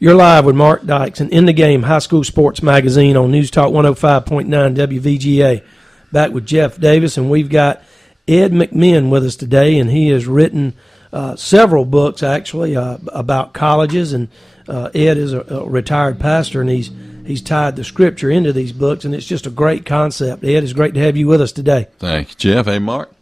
You're live with Mark Dykes and In the Game High School Sports Magazine on News Talk 105.9 WVGA. Back with Jeff Davis, and we've got Ed McMinn with us today, and he has written uh, several books actually uh, about colleges. And uh, Ed is a, a, retired pastor, and he's he's tied the scripture into these books, and it's just a great concept. Ed, it's great to have you with us today. Thank you, Jeff. Hey, Mark.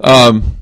Um,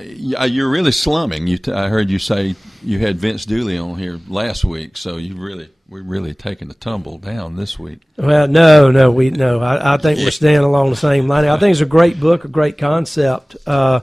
you're really slumming. You t- I heard you say you had Vince Dooley on here last week, so you really we're really taking a tumble down this week. Well, no, no, we no. I, I think we're staying along the same line. I think it's a great book, a great concept. Uh,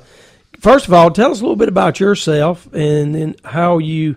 first of all, tell us a little bit about yourself and then how you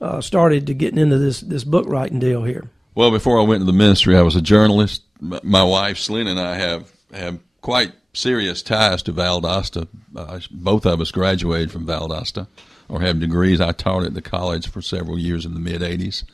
uh, started to getting into this this book writing deal here. Well, before I went to the ministry, I was a journalist. My wife, Selena, and I have have quite serious ties to Valdosta. Uh, both of us graduated from Valdosta or have degrees. I taught at the college for several years in the mid 80s.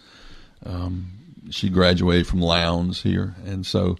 Um, she graduated from Lowndes here. And so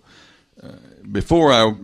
uh, before I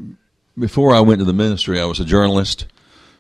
before I went to the ministry, I was a journalist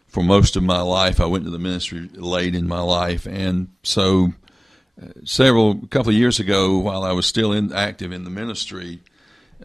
for most of my life. I went to the ministry late in my life. And so uh, several, a couple of years ago, while I was still in, active in the ministry,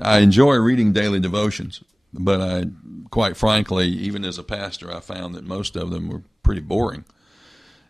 I enjoy reading daily devotions but I, quite frankly, even as a pastor, I found that most of them were pretty boring.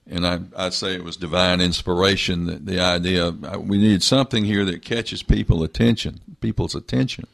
And I, I'd say it was divine inspiration that the idea uh, we need something here that catches people attention, people's attention,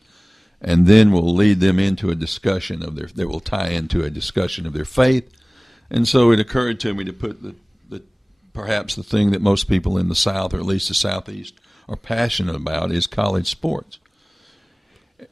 and then will lead them into a discussion of their that will tie into a discussion of their faith. And so it occurred to me to put the, the perhaps the thing that most people in the South, or at least the Southeast, are passionate about is college sports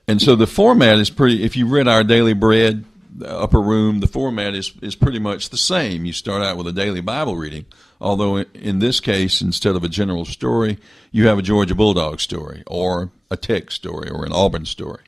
and so the format is pretty. If you read our daily bread, upper room, the format is is pretty much the same. You start out with a daily Bible reading, although in this case, instead of a general story, you have a Georgia Bulldog story, or a Tech story, or an Auburn story.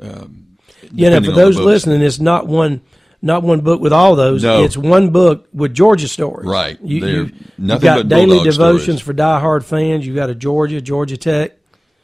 Um, yeah, now for those listening, it's not one not one book with all those. No. It's one book with Georgia stories. Right. You, you, have got daily devotions stories. for diehard fans. You've got a Georgia, Georgia Tech.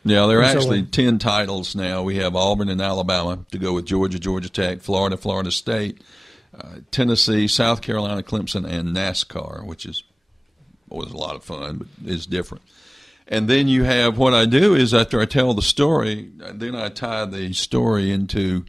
Yeah, there are actually 10 titles now. We have Auburn and Alabama to go with Georgia, Georgia Tech, Florida, Florida State, uh, Tennessee, South Carolina, Clemson, and NASCAR, which is always a lot of fun, but is different. And then you have what I do is after I tell the story, then I tie the story into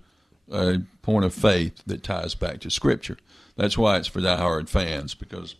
a point of faith that ties back to Scripture. That's why it's for diehard fans because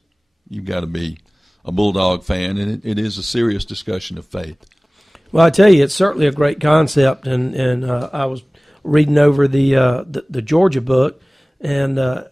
you've got to be a Bulldog fan, and it, it is a serious discussion of faith. Well, I tell you, it's certainly a great concept, and and uh, I was reading over the, uh, the, the Georgia book, and uh,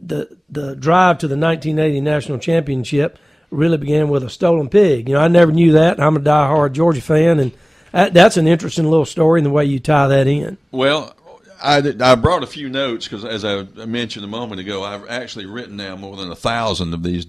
the the drive to the 1980 national championship really began with a stolen pig. You know, I never knew that. I'm a diehard Georgia fan, and that, that's an interesting little story in the way you tie that in. Well. I, I brought a few notes because, as I mentioned a moment ago, I've actually written now more than a thousand of these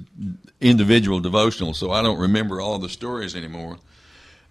individual devotionals, so I don't remember all the stories anymore.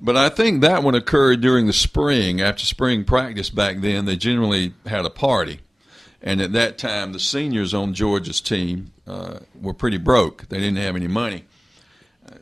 But I think that one occurred during the spring. After spring practice back then, they generally had a party. And at that time, the seniors on Georgia's team uh, were pretty broke. They didn't have any money.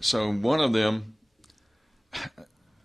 So one of them,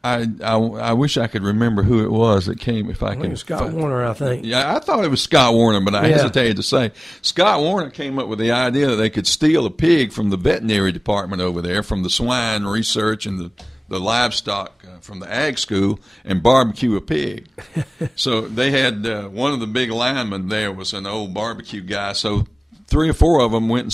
I, I, I wish I could remember who it was that came. If I, I can, Scott find, Woerner, I think. Yeah, I thought it was Scott Woerner, but I yeah. hesitated to say Scott Woerner came up with the idea that they could steal a pig from the veterinary department over there, from the swine research and the the livestock uh, from the ag school and barbecue a pig. so they had uh, one of the big linemen there was an old barbecue guy. So three or four of them went and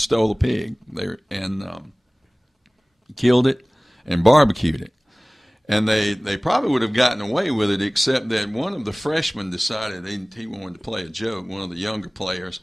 stole a pig there and um, killed it and barbecued it. And they, they probably would have gotten away with it, except that one of the freshmen decided he, he wanted to play a joke, one of the younger players.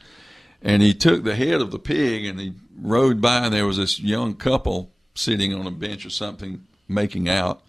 And he took the head of the pig and he rode by, and there was this young couple sitting on a bench or something making out.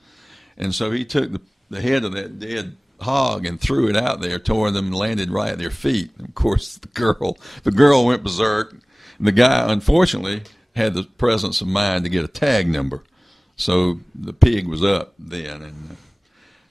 And so he took the, the head of that dead hog and threw it out there, tore them, and landed right at their feet. And of course, the girl, the girl went berserk. The guy, unfortunately, had the presence of mind to get a tag number, so the pig was up then. And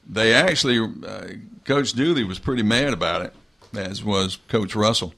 they actually, uh, Coach Dooley was pretty mad about it, as was Coach Russell,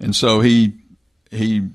and so he he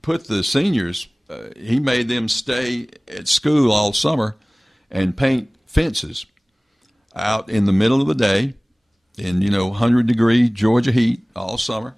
put the seniors uh, he made them stay at school all summer and paint fences out in the middle of the day in you know 100 degree Georgia heat all summer.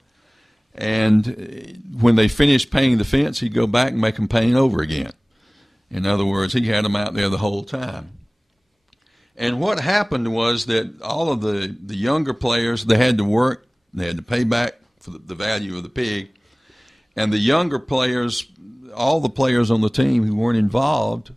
And uh, when they finished painting the fence, he'd go back and make them paint over again. In other words, he had them out there the whole time. And what happened was that all of the, the younger players, they had to work, they had to pay back for the, the value of the pig. And the younger players, all the players on the team who weren't involved,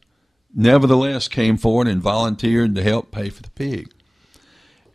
nevertheless came forward and volunteered to help pay for the pig.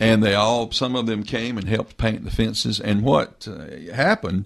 And they all, some of them came and helped paint the fences. And what uh, happened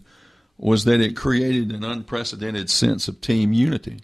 was that it created an unprecedented sense of team unity.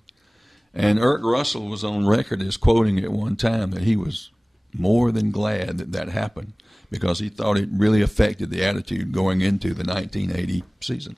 And Erk Russell was on record as quoting at one time that he was more than glad that that happened because he thought it really affected the attitude going into the 1980 season.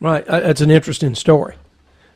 Right. That's an interesting story.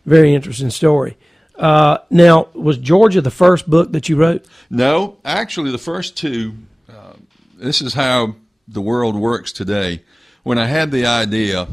Very interesting story. Uh, now, was Georgia the first book that you wrote? No, actually, the first two. Uh, this is how the world works today. When I had the idea,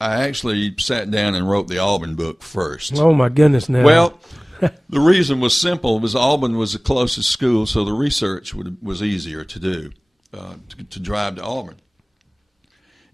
I actually sat down and wrote the Auburn book first. Oh my goodness! Now, well, the reason was simple: was Auburn was the closest school, so the research would, was easier to do, uh, to, to drive to Auburn.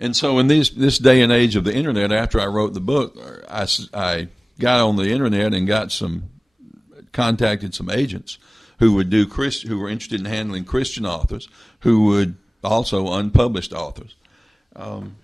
And so, in this this day and age of the internet, after I wrote the book, I, I got on the internet and got some contacted some agents who would do Christ, who were interested in handling Christian authors, who would also unpublished authors. Um,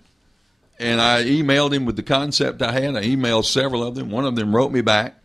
and I emailed him with the concept I had. I emailed several of them. One of them wrote me back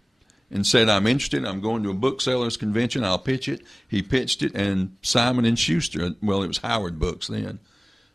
and said, "I'm interested. I'm going to a booksellers convention. I'll pitch it." He pitched it, and Simon and Schuster, well, it was Howard Books then,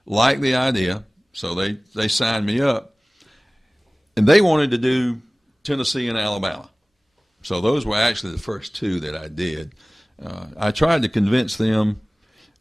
liked the idea, so they they signed me up, and they wanted to do Tennessee and Alabama. So those were actually the first two that I did. Uh, I tried to convince them,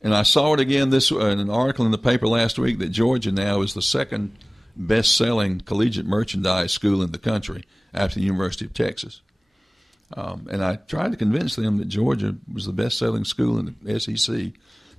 and I saw it again this uh, in an article in the paper last week that Georgia now is the second best-selling collegiate merchandise school in the country after the University of Texas. Um, and I tried to convince them that Georgia was the best-selling school in the SEC,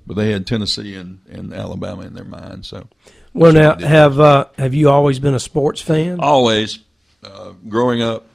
but they had Tennessee and, and Alabama in their mind. So, well, now have uh, have you always been a sports fan? Always, uh, growing up,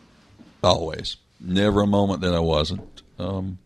always, never a moment that I wasn't. Um,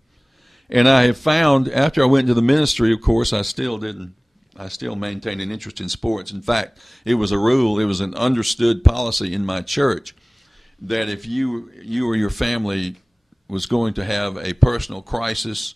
and I have found after I went into the ministry, of course, I still didn't I still maintained an interest in sports. In fact, it was a rule, it was an understood policy in my church that if you you or your family was going to have a personal crisis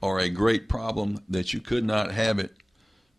or a great problem that you could not have it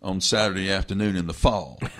on Saturday afternoon in the fall.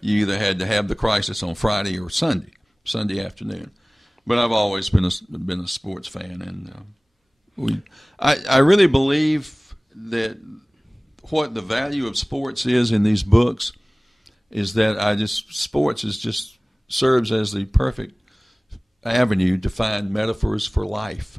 you either had to have the crisis on Friday or Sunday, Sunday afternoon. But I've always been a been a sports fan, and uh, we I I really believe that what the value of sports is in these books is that I just sports is just serves as the perfect avenue to find metaphors for life.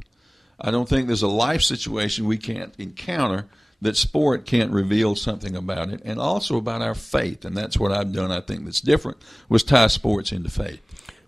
I don't think there's a life situation we can't encounter that sport can't reveal something about it and also about our faith and that's what I've done I think that's different was tie sports into faith.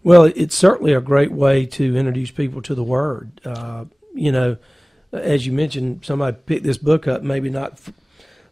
Well, it's certainly a great way to introduce people to the word. Uh, you know, as you mentioned, somebody picked this book up, maybe not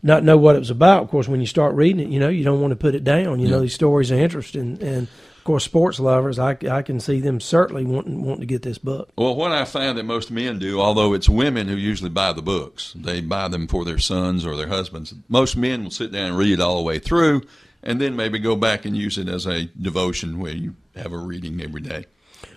not know what it was about. Of course, when you start reading it, you know you don't want to put it down. You yeah. know these stories are interesting, and of course, sports lovers, I, I can see them certainly wanting wanting to get this book. Well, what I find that most men do, although it's women who usually buy the books, they buy them for their sons or their husbands. Most men will sit down and read it all the way through, and then maybe go back and use it as a devotion where you have a reading every day.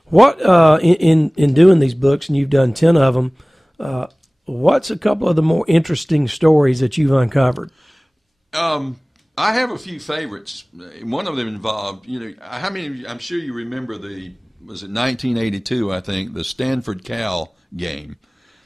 What uh, in in doing these books, and you've done ten of them. Uh, What's a couple of the more interesting stories that you've uncovered? Um, I have a few favorites. One of them involved, you know, how many? I'm sure you remember the was it 1982? I think the Stanford Cal game.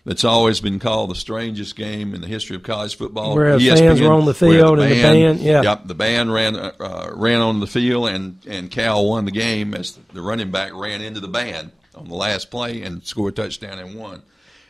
That's always been called the strangest game in the history of college football. Where ESPN, fans were on the field the band, and the band, yeah, yep, the band ran uh, ran on the field and and Cal won the game as the running back ran into the band on the last play and scored a touchdown and won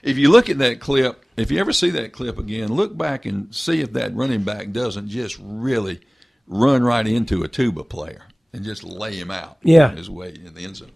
if you look at that clip, if you ever see that clip again, look back and see if that running back doesn't just really run right into a tuba player and just lay him out yeah. his way in the end zone.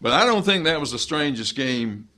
But I don't think that was the strangest game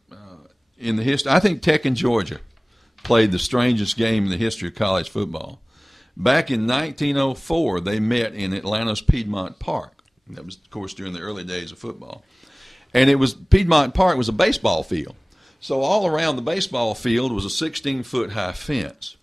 in the history. I think Tech and Georgia played the strangest game in the history of college football. Back in 1904, they met in Atlanta's Piedmont Park. That was, of course, during the early days of football. And it was Piedmont Park was a baseball field. So all around the baseball field was a 16 foot high fence.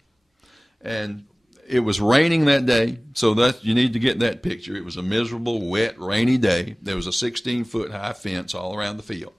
And it was raining that day, so that you need to get that picture. It was a miserable, wet, rainy day. There was a 16 foot high fence all around the field.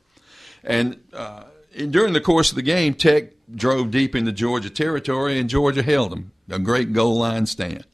And uh, during the course of the game, Tech drove deep into Georgia territory, and Georgia held them. A great goal line stand.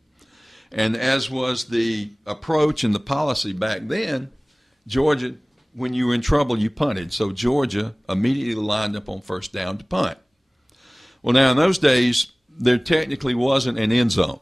And as was the approach and the policy back then, Georgia, when you were in trouble, you punted. So Georgia immediately lined up on first down to punt. Well, now in those days, there technically wasn't an end zone.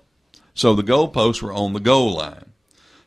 So the goalposts were on the goal line.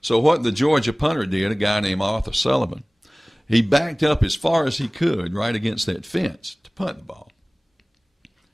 So what the Georgia punter did, a guy named Arthur Sullivan, he backed up as far as he could right against that fence to punt the ball.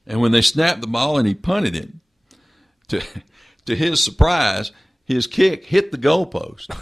And when they snapped the ball and he punted it, to to his surprise, his kick hit the goalpost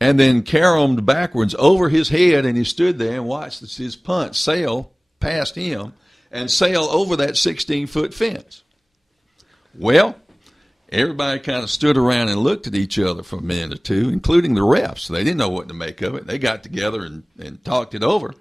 and then caromed backwards over his head, and he stood there and watched his punt sail past him and sail over that 16 foot fence. Well, everybody kind of stood around and looked at each other for a minute or two, including the refs. They didn't know what to make of it. They got together and, and talked it over.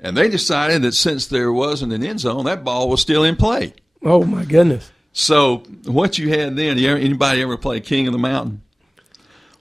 And they decided that since there wasn't an end zone, that ball was still in play. Oh, my goodness. So what you had then, anybody ever play King of the Mountain?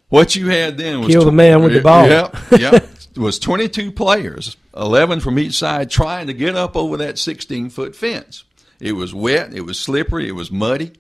What you had then was kill the man with the ball. Yep, yep. was 22 players, 11 from each side, trying to get up over that 16 foot fence. It was wet, it was slippery, it was muddy,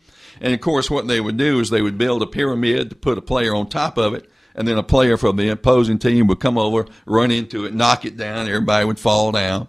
and of course, what they would do is they would build a pyramid to put a player on top of it, and then a player from the opposing team would come over, run into it, knock it down. Everybody would fall down.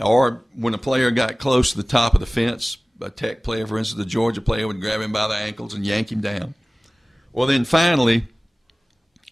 Or when a player got close to the top of the fence, a Tech player, for instance, the Georgia player would grab him by the ankles and yank him down. Well, then finally,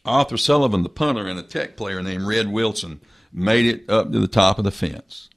Arthur Sullivan, the punter, and a Tech player named Red Wilson made it up to the top of the fence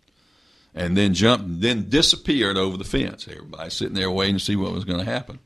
and then jumped, then disappeared over the fence. Everybody sitting there waiting to see what was going to happen.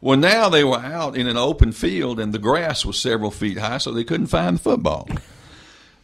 Well, now they were out in an open field and the grass was several feet high, so they couldn't find the football.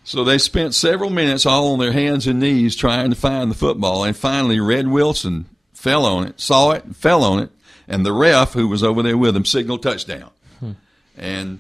So they spent several minutes all on their hands and knees trying to find the football, and finally Red Wilson fell on it, saw it, fell on it, and the ref who was over there with him signaled touchdown. Hmm. And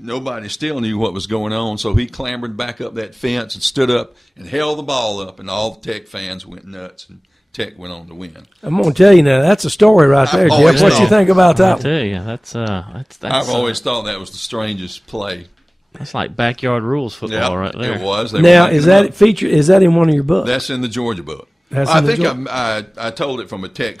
nobody still knew what was going on, so he clambered back up that fence and stood up and held the ball up, and all the Tech fans went nuts, and Tech went on to win. I'm going to tell you now, that's a story right there, Jeff. What you think about that? I tell you, that's uh, that's, that's I've always uh, thought that was the strangest play. That's like backyard rules football, right there. It was. They now, is that feature? Is that in one of your books? That's in the Georgia book. I think I, I, I told it from a tech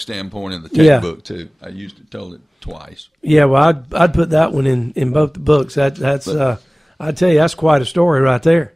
standpoint in the tech yeah. book too. I used to told it twice. Yeah, well, I'd I'd put that one in, in both the books. That that's but, uh, I tell you that's quite a story right there.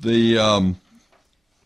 The um,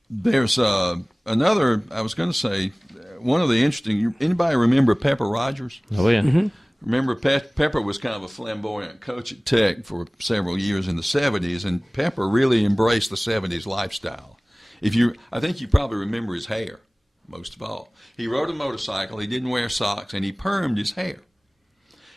there's uh, another. I was going to say one of the interesting. Anybody remember Pepper Rogers? Oh yeah. Mm-hmm. Remember, Pe- Pepper was kind of a flamboyant coach at Tech for several years in the '70s, and Pepper really embraced the '70s lifestyle. If you, I think you probably remember his hair most of all. He rode a motorcycle. He didn't wear socks, and he permed his hair.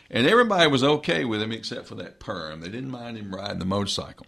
And everybody was okay with him except for that perm. They didn't mind him riding the motorcycle.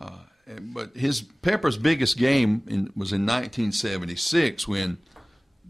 Uh, but his Pepper's biggest game in, was in 1976 when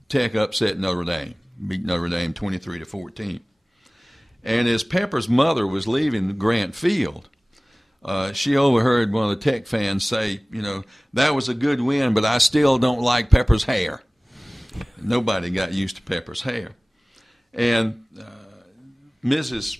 Tech upset Notre Dame, beat Notre Dame 23 to 14. And as Pepper's mother was leaving Grant Field, uh, she overheard one of the Tech fans say, you know, that was a good win, but I still don't like Pepper's hair. Nobody got used to Pepper's hair. And uh, Mrs.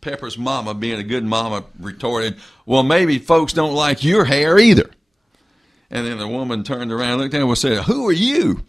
Pepper's mama, being a good mama, retorted, well, maybe folks don't like your hair either. And then the woman turned around, looked at him, and said, Who are you?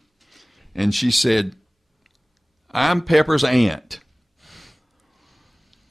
And she said, I'm Pepper's aunt.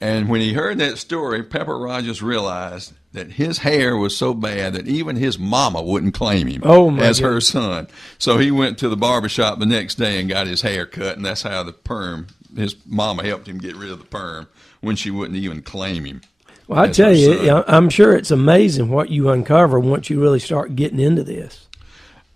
And when he heard that story, Pepper Rogers realized that his hair was so bad that even his mama wouldn't claim him oh as her son. So he went to the barber shop the next day and got his hair cut, and that's how the perm, his mama helped him get rid of the perm when she wouldn't even claim him. Well, I tell you, son. I'm sure it's amazing what you uncover once you really start getting into this.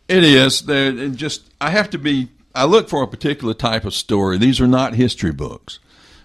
It is. There, just I have to be. I look for a particular type of story. These are not history books.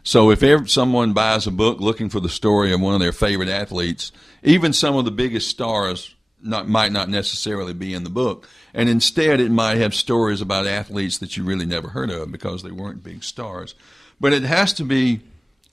So if ever someone buys a book looking for the story of one of their favorite athletes, even some of the biggest stars not, might not necessarily be in the book. And instead, it might have stories about athletes that you really never heard of because they weren't big stars. But it has to be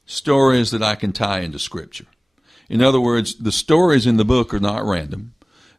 stories that I can tie into Scripture. In other words, the stories in the book are not random.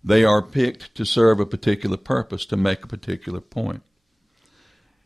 They are picked to serve a particular purpose, to make a particular point.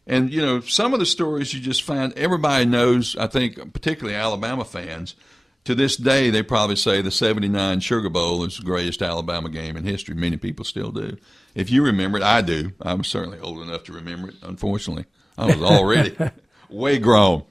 And, you know, some of the stories you just find, everybody knows, I think, particularly Alabama fans, to this day, they probably say the 79 Sugar Bowl is the greatest Alabama game in history. Many people still do. If you remember it, I do. I'm certainly old enough to remember it, unfortunately. I was already way grown.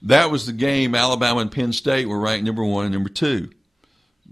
That was the game Alabama and Penn State were ranked number one and number two.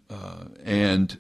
Uh, and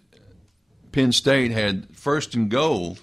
Penn State had first and goal.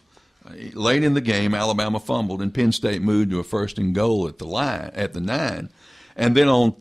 Late in the game, Alabama fumbled, and Penn State moved to a first and goal at the line at the nine. And then on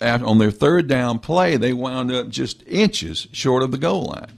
on their third down play, they wound up just inches short of the goal line.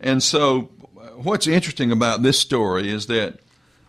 And so, what's interesting about this story is that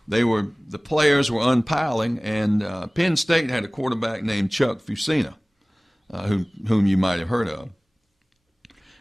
they were the players were unpiling, and uh, Penn State had a quarterback named Chuck Fusina, uh, whom, whom you might have heard of,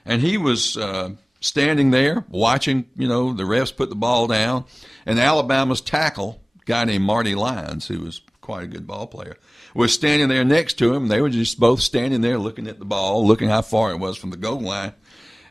and he was uh, standing there watching. You know, the refs put the ball down, and Alabama's tackle, guy named Marty Lyons, who was quite a good ball player, was standing there next to him. They were just both standing there looking at the ball, looking how far it was from the goal line.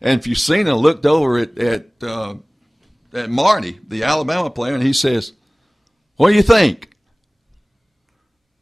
And Fusina looked over at at, uh, at Marty, the Alabama player, and he says, "What do you think?"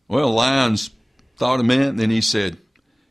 Well, Lyons thought a minute, and then he said,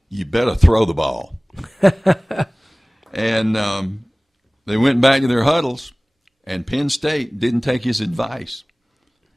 "You better throw the ball." and um, they went back to their huddles, and Penn State didn't take his advice.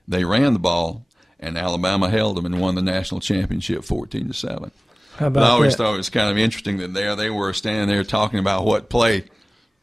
They ran the ball, and Alabama held them and won the national championship 14 to seven. How about I always that? thought it was kind of interesting that there they were standing there talking about what play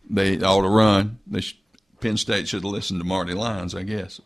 they ought to run. They sh- Penn State should have listened to Marty Lyons, I guess.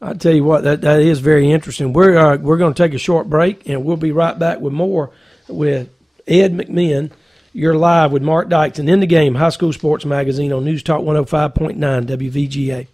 I tell you what, that that is very interesting. We're uh, we're going to take a short break, and we'll be right back with more with Ed McMinn. You're live with Mark Dykes and in the game high school sports magazine on News Talk 105.9 WVGA.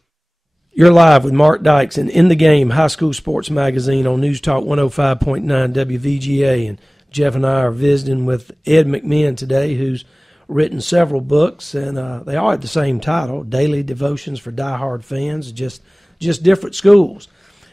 You're live with Mark Dykes and in the game high school sports magazine on News Talk 105.9 WVGA. And Jeff and I are visiting with Ed McMinn today, who's written several books, and uh, they all have the same title: Daily Devotions for Diehard Fans. Just just different schools.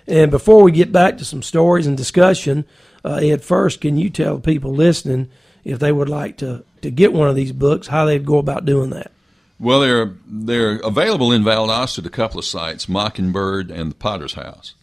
And before we get back to some stories and discussion, uh, Ed, first, can you tell people listening if they would like to, to get one of these books, how they'd go about doing that? Well, they're they're available in Valdosta at a couple of sites, Mockingbird and the Potter's House,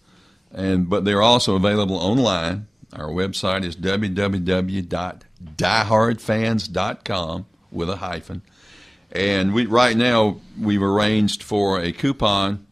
and but they're also available online. Our website is www.diehardfans.com with a hyphen, and we right now we've arranged for a coupon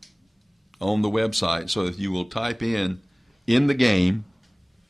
on the website so that you will type in in the game,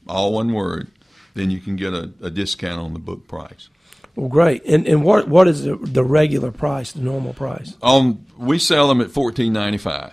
all one word, then you can get a, a discount on the book price. Well, great. And and what what is the, the regular price, the normal price? Um, we sell them at fourteen ninety five,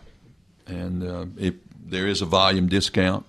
and uh, if there is a volume discount,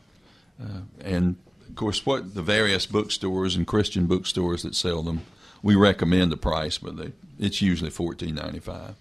uh, and of course, what the various bookstores and Christian bookstores that sell them, we recommend the price, but they, it's usually fourteen ninety five.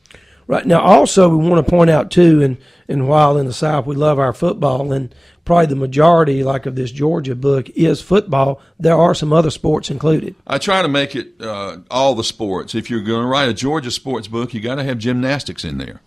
Right now, also we want to point out too, and and while in the South we love our football, and probably the majority, like of this Georgia book, is football. There are some other sports included. I try to make it uh, all the sports. If you're going to write a Georgia sports book, you got to have gymnastics in there.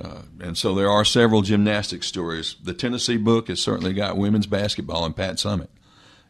Uh, and so there are several gymnastics stories. The Tennessee book has certainly got women's basketball and Pat Summitt.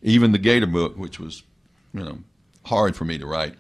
Even the Gator book, which was, you know, hard for me to write,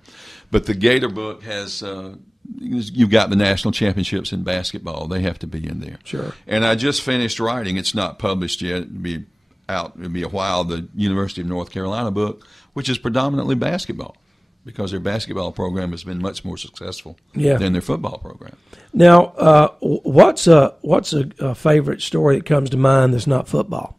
but the Gator book has uh, you've got the national championships in basketball. They have to be in there. Sure. And I just finished writing. It's not published yet. It'll be out. It'll be a while. The University of North Carolina book, which is predominantly basketball, because their basketball program has been much more successful Yeah. than their football program. Now, uh, what's a what's a, a favorite story that comes to mind that's not football?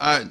I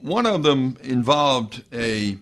one of them involved a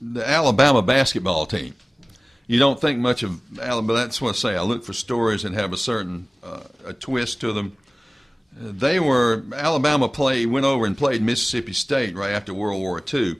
the Alabama basketball team. You don't think much of Alabama. That's what I say. I look for stories that have a certain uh, a twist to them. They were Alabama play went over and played Mississippi State right after World War II,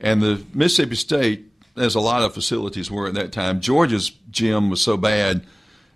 and the Mississippi State, as a lot of facilities were at that time, Georgia's gym was so bad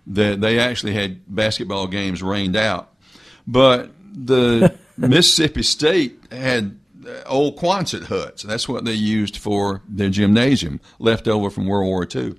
that they actually had basketball games rained out. But the Mississippi State had old Quonset huts. That's what they used for their gymnasium, left over from World War II.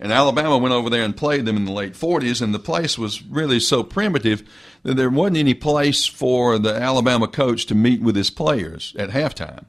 And Alabama went over there and played them in the late 40s, and the place was really so primitive that there wasn't any place for the Alabama coach to meet with his players at halftime.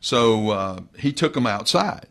So uh, he took them outside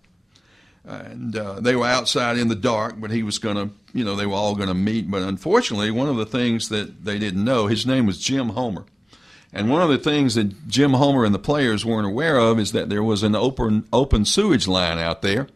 and uh, they were outside in the dark, but he was going to, you know, they were all going to meet. But unfortunately, one of the things that they didn't know, his name was Jim Homer, And one of the things that Jim Homer and the players weren't aware of is that there was an open open sewage line out there,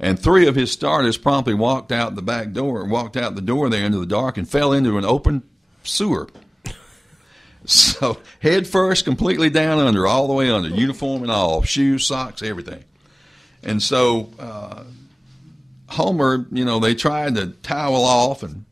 and three of his starters promptly walked out the back door, walked out the door there into the dark, and fell into an open sewer. So head first, completely down under, all the way under, uniform and all, shoes, socks, everything. And so uh, Homer, you know, they tried to towel off, and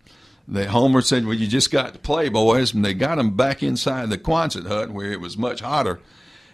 the Homer said, "Well, you just got to play, boys." And they got him back inside the Quonset hut where it was much hotter,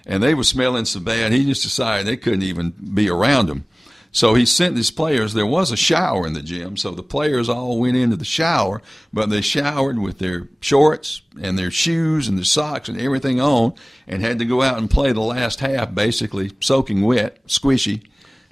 and they were smelling so bad. He just decided they couldn't even be around him. So he sent his players. There was a shower in the gym, so the players all went into the shower, but they showered with their shorts and their shoes and their socks and everything on, and had to go out and play the last half, basically soaking wet, squishy,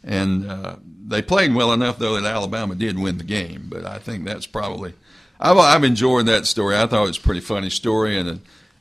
and uh, they played well enough though that Alabama did win the game. But I think that's probably I've, I've enjoyed that story. I thought it was a pretty funny story and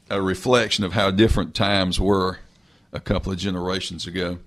a, a reflection of how different times were a couple of generations ago.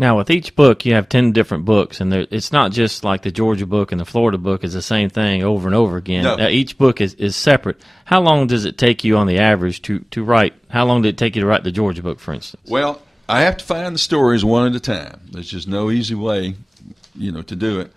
Now, with each book, you have 10 different books, and it's not just like the Georgia book and the Florida book is the same thing over and over again. No. Each book is, is separate. How long does it take you on the average to, to write? How long did it take you to write the Georgia book, for instance? Well, I have to find the stories one at a time. There's just no easy way, you know, to do it.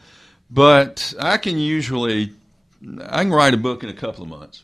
But I can usually, I can write a book in a couple of months,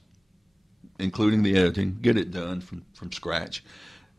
including the editing, get it done from, from scratch.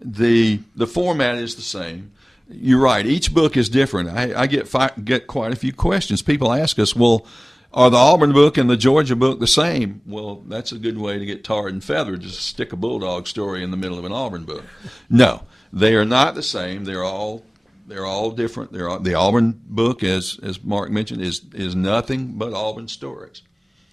The, the format is the same you're right. Each book is different. I, I get fi- get quite a few questions. People ask us, "Well, are the Auburn book and the Georgia book the same?" Well, that's a good way to get tarred and feathered. Just stick a bulldog story in the middle of an Auburn book. No, they are not the same. They're all they're all different. They're all, the Auburn book, as as Mark mentioned, is is nothing but Auburn stories.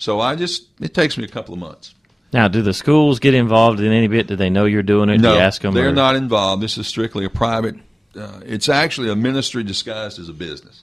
So I just it takes me a couple of months. Now, do the schools get involved in any bit? Do they know you're doing it? No, do you ask them? they're or? not involved. This is strictly a private uh, it's actually a ministry disguised as a business.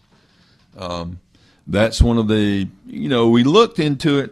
Um, that's one of the you know we looked into it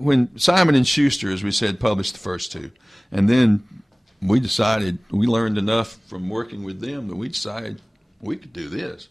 when Simon and Schuster, as we said, published the first two, and then we decided we learned enough from working with them that we decided we could do this.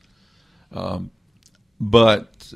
Um, but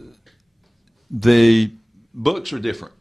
the books are different.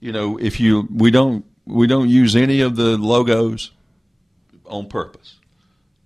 You know, if you we don't we don't use any of the logos on purpose.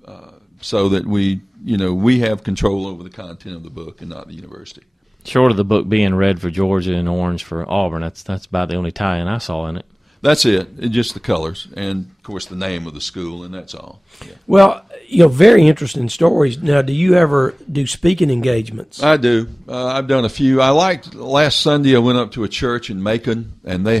Uh, so that we, you know, we have control over the content of the book and not the university. Short of the book being red for Georgia and orange for Auburn, that's that's about the only tie-in I saw in it. That's it. It's just the colors and, of course, the name of the school, and that's all. Yeah. Well, you know, very interesting stories. Now, do you ever do speaking engagements? I do. Uh, I've done a few. I liked last Sunday. I went up to a church in Macon, and they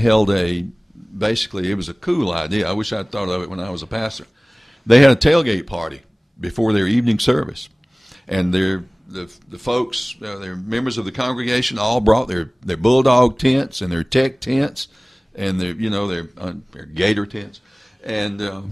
held a. Basically, it was a cool idea. I wish I'd thought of it when I was a pastor. They had a tailgate party before their evening service, and their the the folks, uh, their members of the congregation, all brought their their bulldog tents and their tech tents, and their you know their, uh, gator tents, and uh,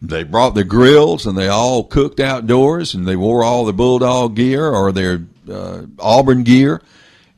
they brought their grills and they all cooked outdoors and they wore all their bulldog gear or their uh, Auburn gear,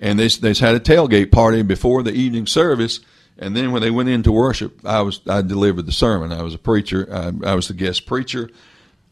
and they they had a tailgate party before the evening service. And then when they went into worship, I was I delivered the sermon. I was a preacher. I, I was the guest preacher,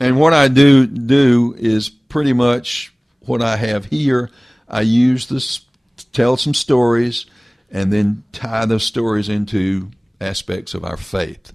and what I do do is pretty much what I have here. I use this to tell some stories and then tie those stories into aspects of our faith.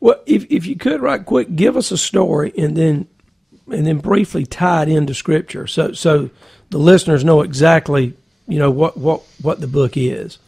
Well, if if you could, right quick, give us a story and then and then briefly tie it into Scripture, so so the listeners know exactly you know what what what the book is.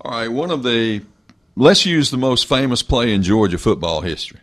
All right, one of the let's use the most famous play in Georgia football history,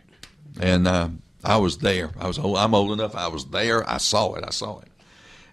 and uh, I was there. I was old, I'm old enough. I was there. I saw it. I saw it.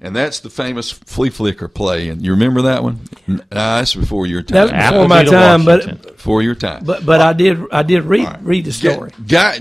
And that's the famous flea flicker play. And you remember that one? Nah, that's before your time. That was before my time, but before your time. But but I did I did read right. read the story. Guy,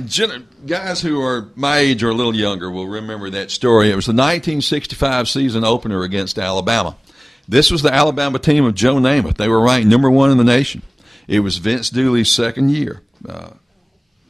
guys who are my age or a little younger will remember that story. It was the 1965 season opener against Alabama. This was the Alabama team of Joe Namath. They were ranked number one in the nation. It was Vince Dooley's second year uh,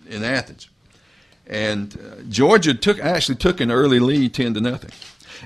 in Athens and uh, Georgia took actually took an early lead, ten to nothing,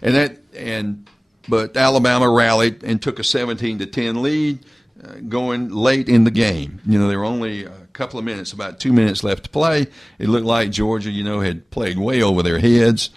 and that and but Alabama rallied and took a seventeen to ten lead, uh, going late in the game. You know, there were only a couple of minutes, about two minutes left to play. It looked like Georgia, you know, had played way over their heads.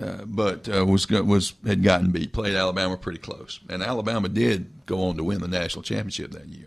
Uh, but uh, was was had gotten beat. Played Alabama pretty close, and Alabama did go on to win the national championship that year.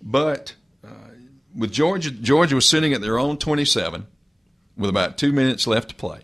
But uh, with Georgia, Georgia was sitting at their own 27 with about two minutes left to play.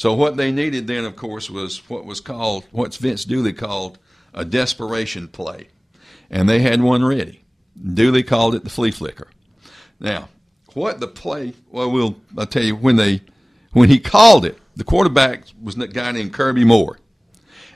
So what they needed then, of course, was what was called, what's Vince Dooley called a desperation play. And they had one ready. Dooley called it the flea flicker. Now, what the play, well, we'll, I'll tell you, when they, when he called it, the quarterback was a guy named Kirby Moore.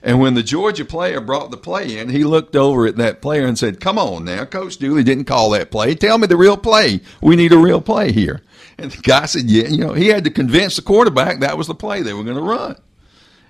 And when the Georgia player brought the play in, he looked over at that player and said, Come on now, Coach Dooley didn't call that play. Tell me the real play. We need a real play here. And the guy said, Yeah, you know, he had to convince the quarterback that was the play they were going to run.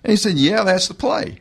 And he said, Yeah, that's the play.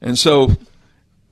And so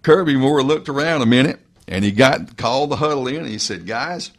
Kirby Moore looked around a minute and he got called the huddle in and he said, Guys,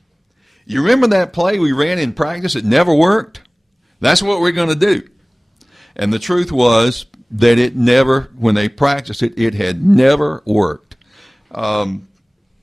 you remember that play we ran in practice? It never worked. That's what we're going to do. And the truth was, that it never, when they practiced it, it had never worked. Um,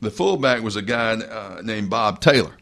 the fullback was a guy uh, named Bob Taylor,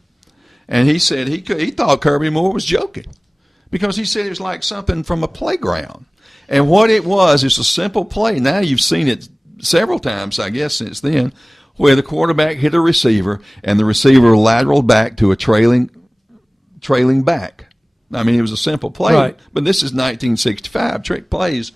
and he said he could, he thought Kirby Moore was joking because he said it was like something from a playground. And what it was, it's a simple play. Now you've seen it several times, I guess, since then, where the quarterback hit a receiver and the receiver lateraled back to a trailing trailing back. I mean, it was a simple play, Right. but this is 1965. Trick plays.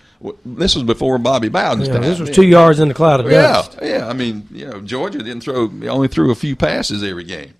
This was before Bobby Bowden's Yeah, time. this was two yards in the cloud of Yeah, dust. yeah. I mean, you know, Georgia didn't throw only threw a few passes every game,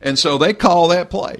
and so they call that play.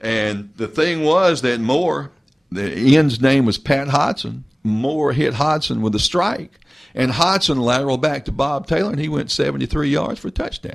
And the thing was that Moore, the end's name was Pat Hodgson. Moore hit Hodgson with a strike, and Hodgson lateral back to Bob Taylor, and he went 73 yards for a touchdown.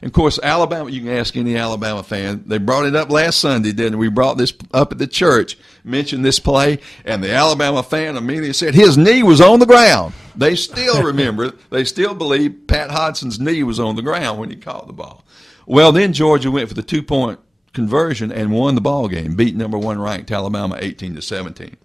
And of course, Alabama, you can ask any Alabama fan. They brought it up last Sunday, didn't we? Brought this up at the church, mentioned this play, and the Alabama fan immediately said his knee was on the ground. They still remember. They still believe Pat Hodgson's knee was on the ground when he caught the ball. Well, then Georgia went for the two point conversion and won the ball game, beat number one ranked Alabama 18 to 17.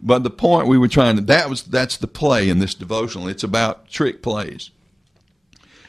But the point we were trying to, that was, that's the play in this devotional. It's about trick plays.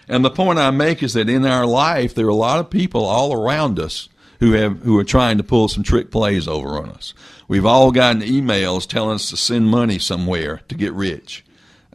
And the point I make is that in our life, there are a lot of people all around us who have who are trying to pull some trick plays over on us. We've all gotten emails telling us to send money somewhere to get rich.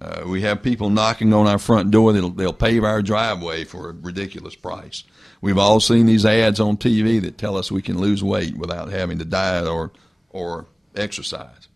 Uh, we have people knocking on our front door. They'll, they'll pave our driveway for a ridiculous price. We've all seen these ads on TV that tell us we can lose weight without having to diet or or exercise.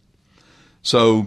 So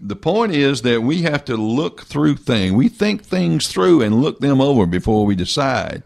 the point is that we have to look through things. We think things through and look them over before we decide.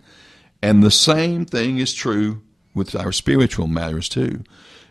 And the same thing is true with our spiritual matters too,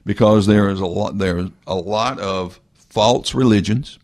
because there is a lot there is a lot of false religions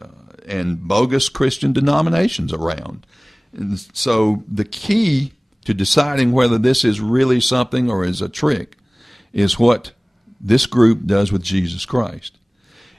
uh, and bogus Christian denominations around. And so the key to deciding whether this is really something or is a trick is what this group does with Jesus Christ.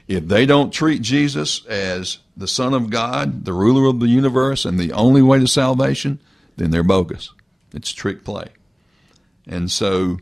If they don't treat Jesus as the Son of God, the ruler of the universe, and the only way to salvation, then they're bogus. It's trick play. And so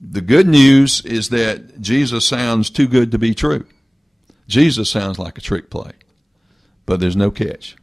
the good news is that Jesus sounds too good to be true. Jesus sounds like a trick play, but there's no catch.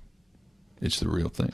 It's the real thing.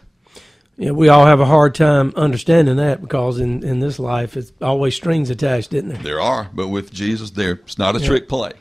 Yeah, we all have a hard time understanding that because in, in this life, it's always strings attached, isn't there? There are, but with Jesus, there it's not a trick play.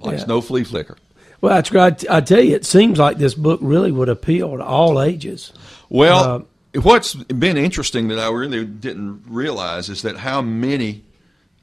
Like Yeah. no flea flicker. Well, that's great. I tell you, it seems like this book really would appeal to all ages. Well, what's been interesting that I really didn't realize is that how many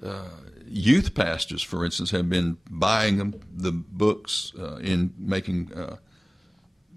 uh, youth pastors, for instance, have been buying them, the books uh, in making uh,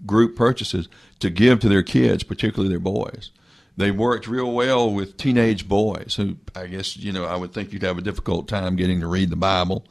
group purchases to give to their kids, particularly their boys. They worked real well with teenage boys who, I guess, you know, I would think you'd have a difficult time getting to read the Bible,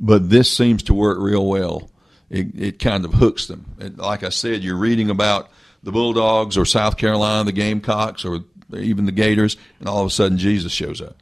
but this seems to work real well. It, it kind of hooks them. And like I said, you're reading about the Bulldogs or South Carolina, the Gamecocks, or even the Gators, and all of a sudden Jesus shows up.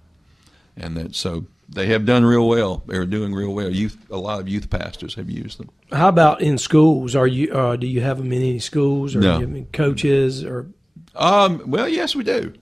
And that so they have done real well. They're doing real well. Youth, a lot of youth pastors have used them. How about in schools? Are you uh, do you have them in any schools or No. you have any coaches or Um, well, yes, we do.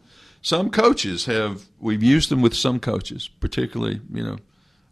Some coaches have. We've used them with some coaches, particularly you know,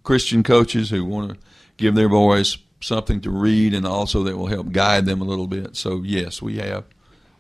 Christian coaches who want to give their boys something to read and also that will help guide them a little bit. So yes, we have.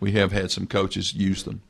We have had some coaches use them.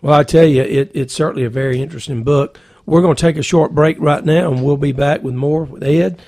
Well, I tell you, it, it's certainly a very interesting book. We're going to take a short break right now, and we'll be back with more with Ed.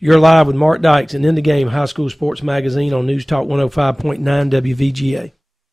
You're live with Mark Dykes and In the Game High School Sports Magazine on News Talk 105.9 WVGA.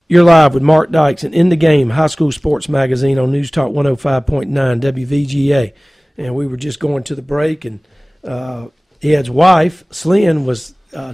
You're live with Mark Dykes and In the Game High School Sports Magazine on News Talk 105.9 WVGA. And we were just going to the break, and uh, Ed's wife, Slyn, was uh,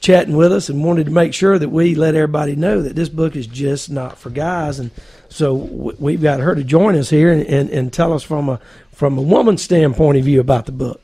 chatting with us and wanted to make sure that we let everybody know that this book is just not for guys. And so we've got her to join us here and, and, and tell us from a from a woman's standpoint of view about the book.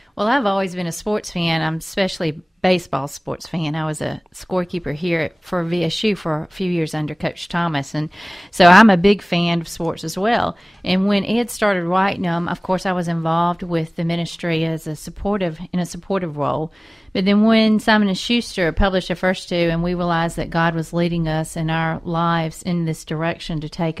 Well, I've always been a sports fan. I'm especially baseball sports fan. I was a scorekeeper here for VSU for a few years under Coach Thomas, and so I'm a big fan of sports as well. And when Ed started writing them, of course, I was involved with the ministry as a supportive in a supportive role. But then when Simon and Schuster published the first two, and we realized that God was leading us in our lives in this direction to take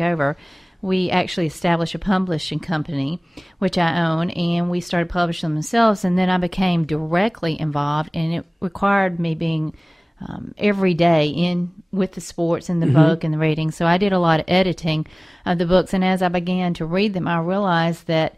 over, we actually established a publishing company, which I own, and we started publishing them themselves. And then I became directly involved, and it required me being um, every day in with the sports and the mm-hmm. book and the reading. So I did a lot of editing of the books, and as I began to read them, I realized that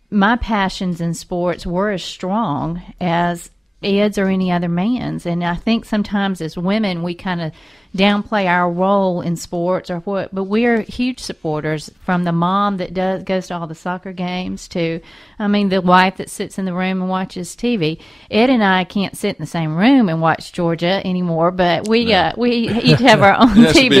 my passions in sports were as strong as Ed's or any other man's. And I think sometimes as women, we kind of downplay our role in sports or what, but we're huge supporters from the mom that does goes to all the soccer games to, I mean, the wife that sits in the room and watches TV. Ed and I can't sit in the same room and watch Georgia anymore, but we uh, we each have our own it has TV. To be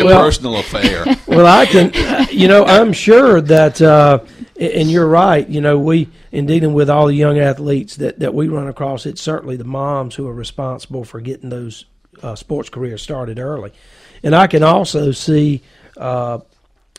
a personal affair. well, I can, you know, I'm sure that. Uh, and you're right. You know, we in dealing with all the young athletes that, that we run across, it's certainly the moms who are responsible for getting those uh, sports career started early. And I can also see uh,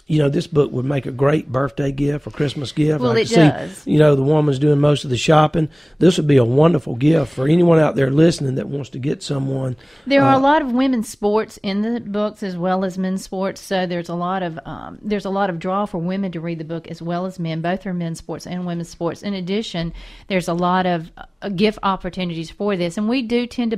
you know, this book would make a great birthday gift or Christmas gift. Well, I it see, does. You know, the woman's doing most of the shopping. This would be a wonderful gift for anyone out there listening that wants to get someone. There are uh, a lot of women's sports in the books as well as men's sports, so there's a lot of um, there's a lot of draw for women to read the book as well as men. Both are men's sports and women's sports. In addition, there's a lot of uh, gift opportunities for this, and we do tend to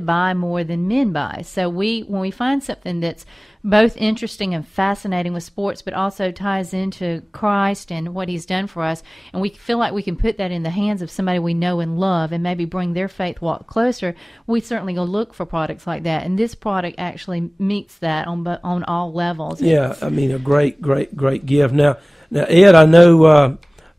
buy more than men buy. So we when we find something that's both interesting and fascinating with sports, but also ties into Christ and what He's done for us. And we feel like we can put that in the hands of somebody we know and love and maybe bring their faith walk closer. We certainly go look for products like that. And this product actually meets that on, on all levels. Yeah, I mean, a great, great, great gift. Now, now Ed, I know. Uh,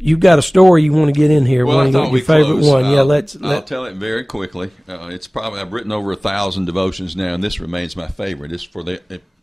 You've got a story you want to get in here. Well, one I thought your we favorite close. one. yeah, I'll, let's. I'll Let, tell it very quickly. Uh, it's probably I've written over a thousand devotions now, and this remains my favorite. It's for the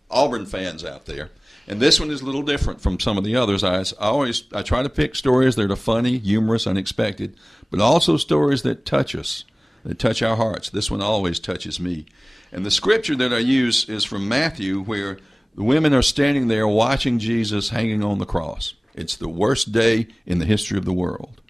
Auburn fans out there. And this one is a little different from some of the others. I, I always I try to pick stories that are funny, humorous, unexpected, but also stories that touch us, that touch our hearts. This one always touches me. And the scripture that I use is from Matthew, where the women are standing there watching Jesus hanging on the cross. It's the worst day in the history of the world.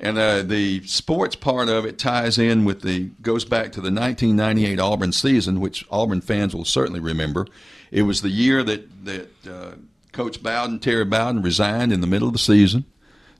And uh, the sports part of it ties in with the goes back to the 1998 Auburn season, which Auburn fans will certainly remember. It was the year that that uh, Coach Bowden, Terry Bowden, resigned in the middle of the season.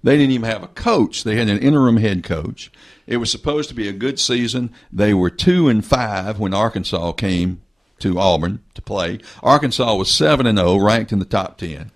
They didn't even have a coach; they had an interim head coach. It was supposed to be a good season. They were two and five when Arkansas came to Auburn to play. Arkansas was seven and zero, ranked in the top ten.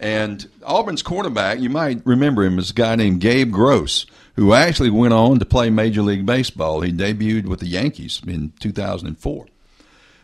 And Auburn's quarterback, you might remember him as a guy named Gabe Gross, who actually went on to play Major League Baseball. He debuted with the Yankees in 2004.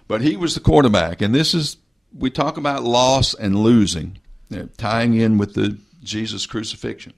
But he was the quarterback. And this is, we talk about loss and losing, you know, tying in with the Jesus crucifixion.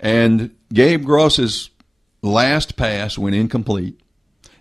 And Gabe Gross's last pass went incomplete.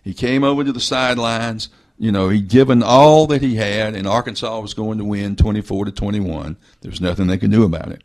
He came over to the sidelines, you know, he'd given all that he had, and Arkansas was going to win 24 to 21. There was nothing they could do about it.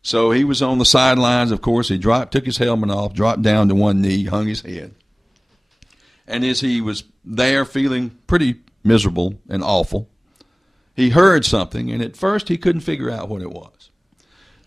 So he was on the sidelines. Of course, he dropped, took his helmet off, dropped down to one knee, hung his head. And as he was there, feeling pretty miserable and awful, he heard something, and at first he couldn't figure out what it was.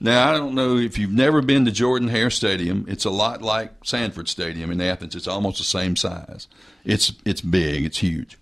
Now, I don't know if you've never been to Jordan Hare Stadium. It's a lot like Sanford Stadium in Athens. It's almost the same size. It's it's big. It's huge.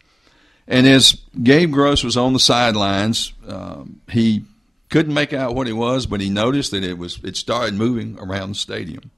And as Gabe Gross was on the sidelines, um, he couldn't make out what it was, but he noticed that it was it started moving around the stadium.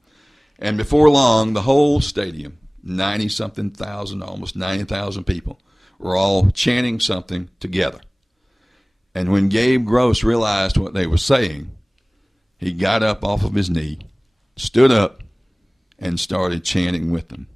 And before long, the whole stadium, ninety something thousand, almost ninety thousand people, were all chanting something together. And when Gabe Gross realized what they were saying, he got up off of his knee, stood up, and started chanting with them.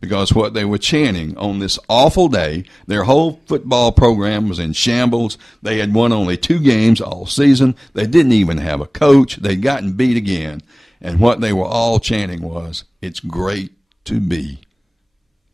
Because what they were chanting on this awful day, their whole football program was in shambles. They had won only two games all season. They didn't even have a coach. They'd gotten beat again. And what they were all chanting was, It's great to be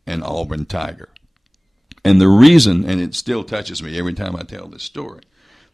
an Auburn Tiger. And the reason, and it still touches me every time I tell this story,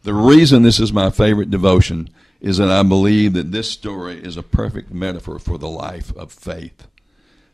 the reason this is my favorite devotion is that I believe that this story is a perfect metaphor for the life of faith.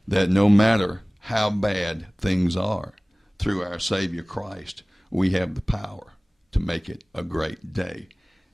That no matter how bad things are, through our Savior Christ, we have the power to make it a great day.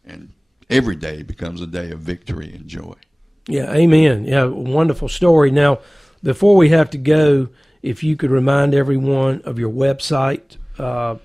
And every day becomes a day of victory and joy. Yeah, amen. Yeah, wonderful story. Now, before we have to go, if you could remind everyone of your website. Uh,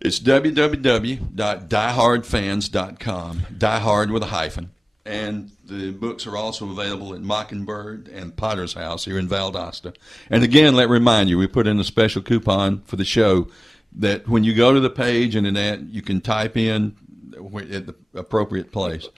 it's www.diehardfans.com, diehard with a hyphen. And the books are also available at Mockingbird and Potter's House here in Valdosta. And again, let me remind you, we put in a special coupon for the show that when you go to the page and in that, you can type in at the appropriate place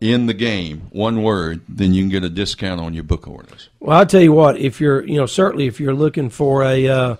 in the game, one word, then you can get a discount on your book orders. Well, I'll tell you what, if you're, you know, certainly if you're looking for a, uh,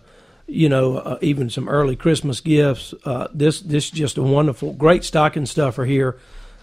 you know, uh, even some early Christmas gifts. Uh, this this is just a wonderful, great stocking stuffer here.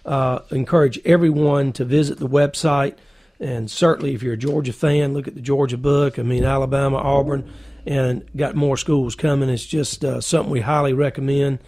Uh, encourage everyone to visit the website, and certainly if you're a Georgia fan, look at the Georgia book. I mean, Alabama, Auburn, and got more schools coming. It's just uh, something we highly recommend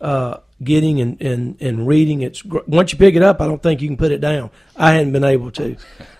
uh, getting and, and, and reading. It's once you pick it up, I don't think you can put it down. I hadn't been able to.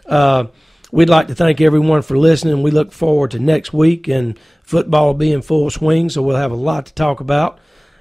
Uh, we'd like to thank everyone for listening. We look forward to next week and football will be in full swing, so we'll have a lot to talk about.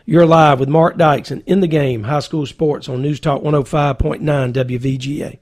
You're live with Mark Dykes and In the Game High School Sports on News Talk 105.9 WVGA.